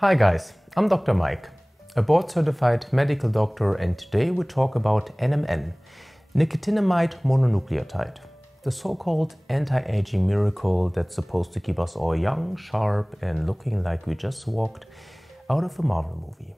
Hi guys, I'm Dr. Mike, a board certified medical doctor and today we talk about NMN, nicotinamide mononucleotide, the so-called anti-aging miracle that's supposed to keep us all young, sharp and looking like we just walked out of a Marvel movie.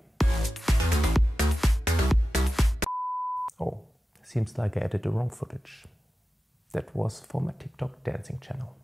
Oh, seems like I added the wrong footage. That was for my TikTok dancing channel.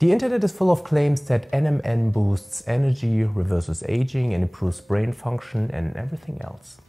The internet is full of claims that NMN boosts energy, reverses aging and improves brain function and everything else.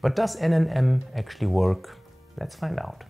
But does NMN actually work? Let's find out.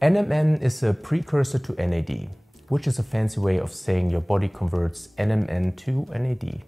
NMN is a precursor to NAD, which is a fancy way of saying your body converts NMN to NAD.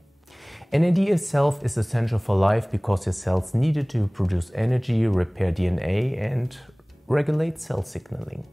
NAD itself is essential for life because your cells need it to produce energy, repair DNA and regulate cell signaling.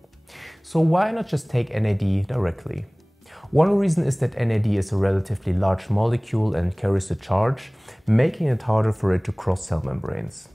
So why not just take NAD directly? One reason is that NAD is a relatively large molecule and carries a charge, making it harder for it to cross cell membranes.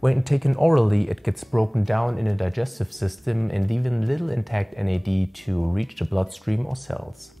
When taken orally, it gets broken down in the digestive system and leaving little intact NAD to reach the bloodstream or cells.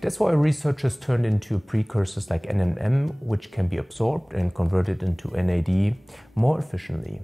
That's why researchers turned into precursors like NMN, which can be absorbed and converted into NAD more efficiently.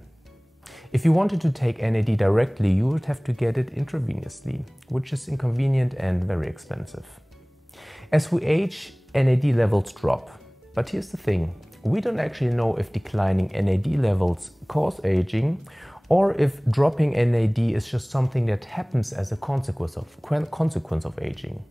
If you wanted to take NAD directly, you would have to get it intravenously, which is inconvenient and very expensive. As we age, NAD levels drop. But here's the thing, we don't actually know if declining NAD levels cause aging or if dropping NAD is just something that happens as a consequence of, consequence of aging.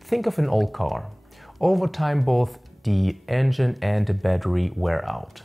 Think of an old car. Over time, both the engine and the battery wear out.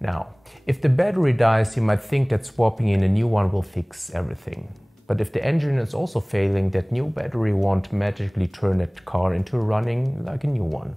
Now, if the battery dies, you might think that swapping in a new one will fix everything. But if the engine is also failing, that new battery won't magically turn that car into running like a new one.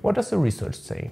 What does the research say?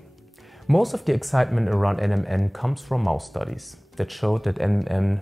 Most of the excitement around NMN comes from mouse studies that showed that NMN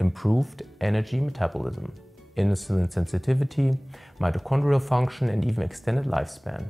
improved energy metabolism, insulin sensitivity, mitochondrial function and even extended lifespan.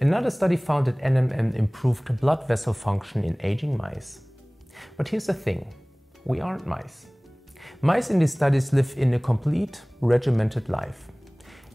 Another study found that NMN improved blood vessel function in aging mice. But here's the thing, we aren't mice. Mice in these studies live in a complete, regimented life.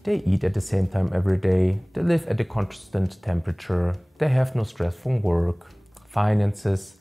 They eat at the same time every day, they live at a constant temperature, they have no stress from work, finances,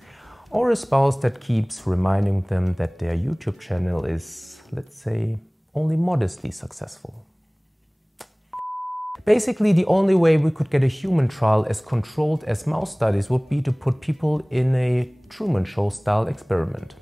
or a spouse that keeps reminding them that their YouTube channel is, let's say, only modestly successful. Basically, the only way we could get a human trial as controlled as mouse studies would be to put people in a Truman Show style experiment.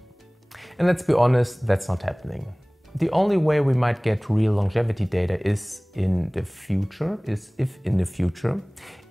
And let's be honest, that's not happening. The only way we might get real longevity data is in the future, is if in the future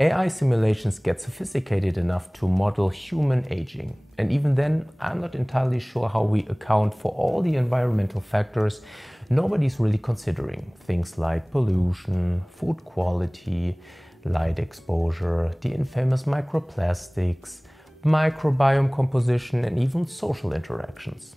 AI simulations get sophisticated enough to model human aging. And even then, I'm not entirely sure how we account for all the environmental factors nobody's really considering. Things like pollution, food quality, light exposure, the infamous microplastics, microbiome composition, and even social interactions.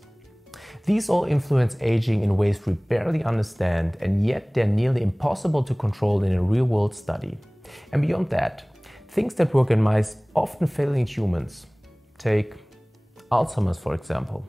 These all influence aging in ways we barely understand, and yet they're nearly impossible to control in a real-world study. And beyond that, things that work in mice often fail in humans. Take Alzheimer's, for example.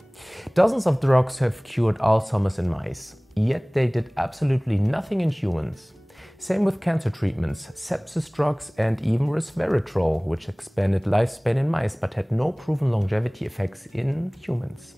Dozens of drugs have cured Alzheimer's in mice, yet they did absolutely nothing in humans. Same with cancer treatments, sepsis drugs and even resveratrol, which expanded lifespan in mice but had no proven longevity effects in humans.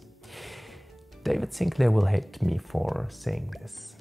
David Sinclair will hate me for saying this.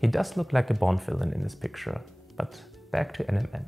He does look like a Bond villain in this picture, but back to NMN.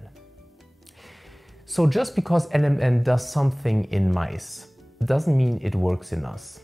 So just because NMN does something in mice doesn't mean it works in us.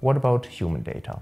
What about human data?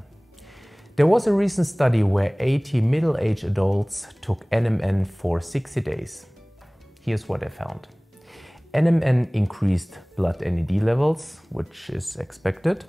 There was a recent study where 80 middle-aged adults took NMN for 60 days. Here's what I found. NMN increased blood NAD levels, which is expected.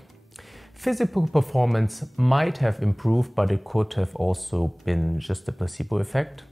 Physical performance might have improved, but it could have also been just a placebo effect.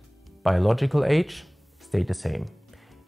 Biological age stayed the same.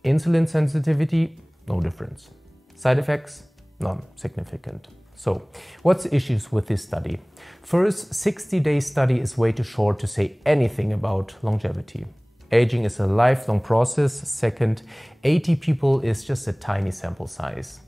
Insulin sensitivity, no difference. Side effects, non-significant. So, what's the issues with this study? First, 60-day study is way too short to say anything about longevity. Aging is a lifelong process. Second, 80 people is just a tiny sample size.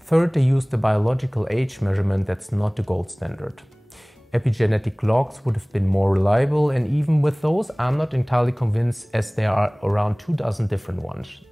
Third, they used the biological age measurement that's not the gold standard. Epigenetic clocks would have been more reliable, and even with those, I'm not entirely convinced as there are around two dozen different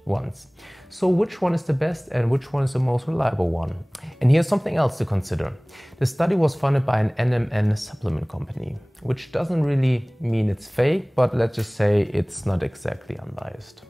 ones. So which one is the best and which one is the most reliable one? And here's something else to consider. The study was funded by an NMN supplement company, which doesn't really mean it's fake, but let's just say it's not exactly unbiased.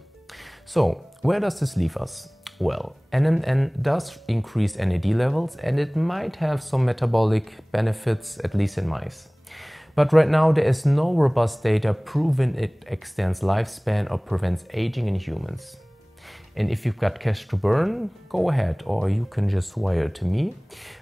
So where does this leave us? Well, NMN does increase NAD levels and it might have some metabolic benefits, at least in mice. But right now there is no robust data proving it extends lifespan or prevents aging in humans. And if you've got cash to burn, go ahead, or you can just wire to me.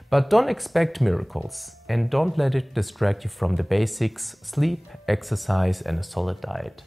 But don't expect miracles and don't let it distract you from the basics, sleep, exercise and a solid diet.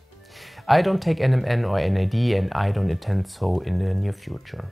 I don't take NMN or NAD and I don't intend so in the near future.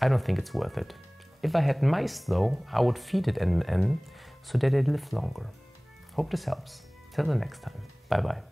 I don't think it's worth it. If I had mice though, I would feed it NMN so that they live longer. Hope this helps. Till the next time. Bye bye.